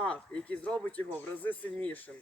маг, який зробить його в рази сильнішим.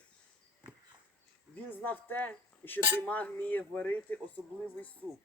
Він знав те, що той маг вміє варити особливий суп.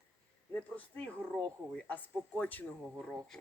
Не простий гороховий, а спокоченого гороху.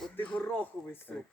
Котигороховий суп.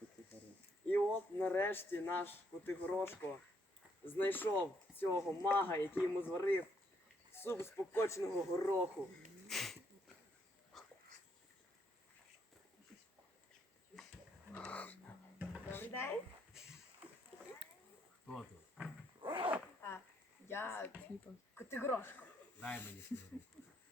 І от нарешті наш Котигорошко знайшов цього мага, який йому зварив суп з покоченого гороху. Добрий день. Я Котигрошко. Дай мені свою руку.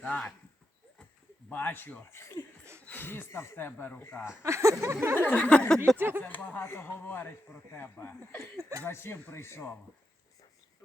Так. Бачу. Чиста в тебе рука. Це багато говорить про тебе. За чим прийшов?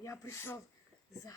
Я прийшов за.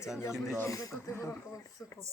Це Я не прийшов за Котигороховим супом.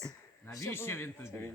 Навіщо він тобі?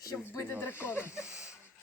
Щоб вбити дракона.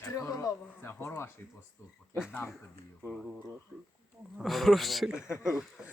Це, Трьохголового. це хороший поступок. Я дам тобі його. Грошей.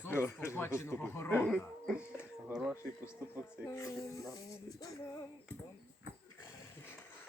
Суп з покоченого гороха. Хороший поступок це якщо не 15.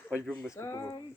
Хоч би ми скупили.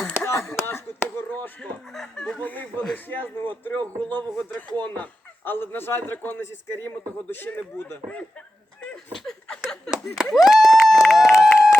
Так, наш Котигорошко повалив величезного трьохголового дракона. Але, на жаль, дракона зі скарімо, того душі не буде.